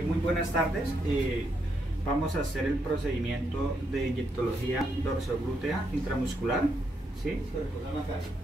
Eh, muy buenas tardes. Eh, vamos a hacer el procedimiento de inyectología dorsoglútea intramuscular. ¿sí?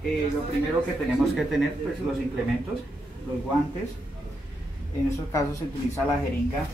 Eh, lo primero que tenemos que tener pues, los implementos, los guantes. En estos casos se utiliza la jeringa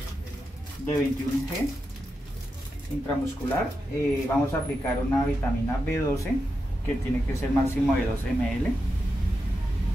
de 21G intramuscular. vamos a aplicar una vitamina B12 que tiene que ser máximo de 2 ml.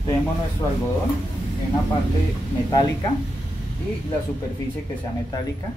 Tenemos nuestro algodón en una parte metálica y la superficie que sea metálica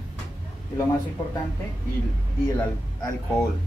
y lo más importante y, el alcohol.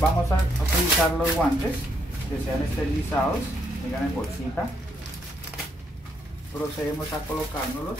Vamos a utilizar los guantes que sean esterilizados vengan en bolsita. Procedemos a colocárnoslos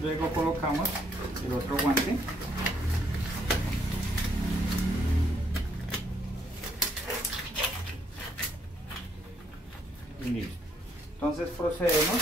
Luego colocamos el otro guante. Y. Entonces procedemos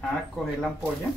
a coger la ampolla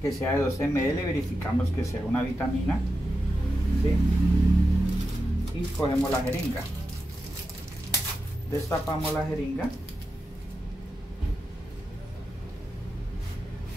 que sea de 2 ml, verificamos que sea una vitamina y cogemos la jeringa destapamos la jeringa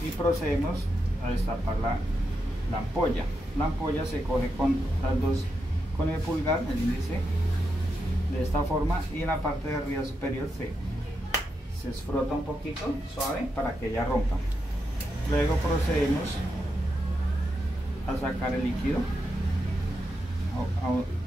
y procedemos a destapar la, ampolla. La ampolla se coge con las dos, con el pulgar, el índice, de esta forma y en la parte de arriba superior se, se esfrota un poquito suave para que ella rompa. Luego procedemos a sacar el líquido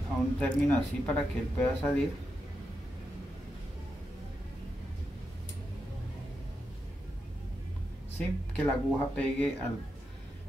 a un término así para que él pueda salir ¿sí? que la aguja pegue al,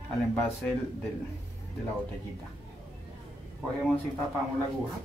al envase de la botellita. Cogemos y tapamos la aguja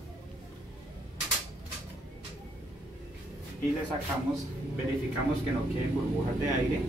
y le sacamos, verificamos que no queden burbujas de aire,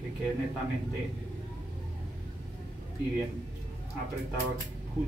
que quede netamente y bien apretado,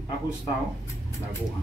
ajustado la aguja.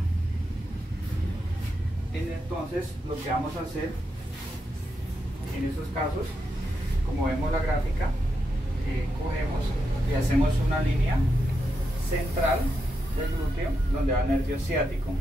Entonces lo que vamos a hacer en esos casos como vemos la gráfica, eh, cogemos y hacemos una línea central del glúteo donde va el nervio ciático.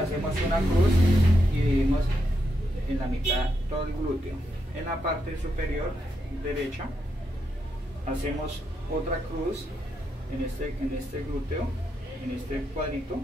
Hacemos una cruz y dividimos en la mitad todo el glúteo. En la parte superior derecha hacemos otra cruz en este, en este glúteo, en este cuadrito,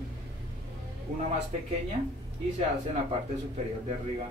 una más pequeña y se hace en la parte superior de arriba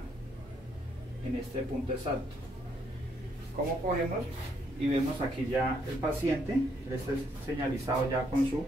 en este punto exacto. Como cogemos y vemos aquí ya el paciente, está señalizado ya con su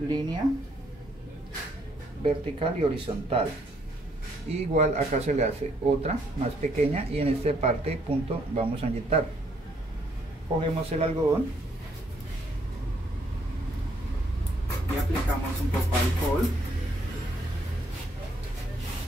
línea vertical y horizontal. Igual acá se le hace otra más pequeña y en este parte punto vamos a inyectar. Cogemos el algodón y aplicamos un poco de alcohol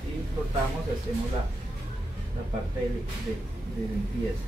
y cortamos, hacemos la la parte de, de, limpieza.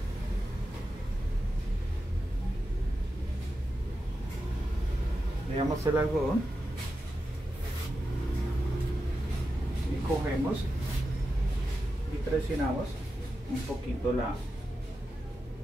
Veamos el algodón y cogemos y presionamos un poquito la,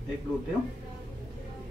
el glúteo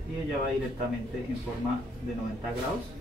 y ella va directamente en forma de 90 grados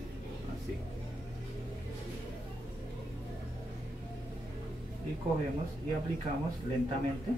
y cogemos y aplicamos lentamente.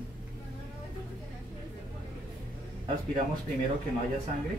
Aspiramos primero que no haya sangre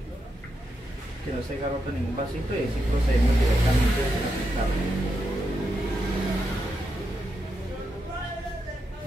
que no se garrote ningún vasito y así procedemos directamente a aplicarlo.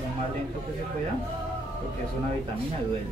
Lo más lento que se pueda porque es una vitamina duele.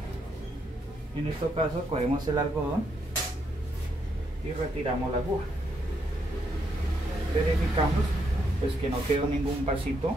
Y en este caso cogemos el algodón y retiramos la aguja. Verificamos pues que no quedó ningún vasito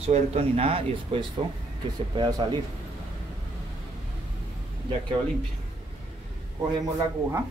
suelto ni nada y expuesto que se pueda salir ya quedó limpia. Cogemos la aguja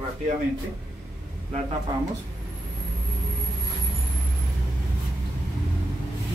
rápidamente la tapamos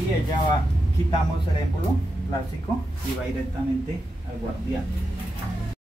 y ella va quitamos el émbolo plástico y va directamente al guardián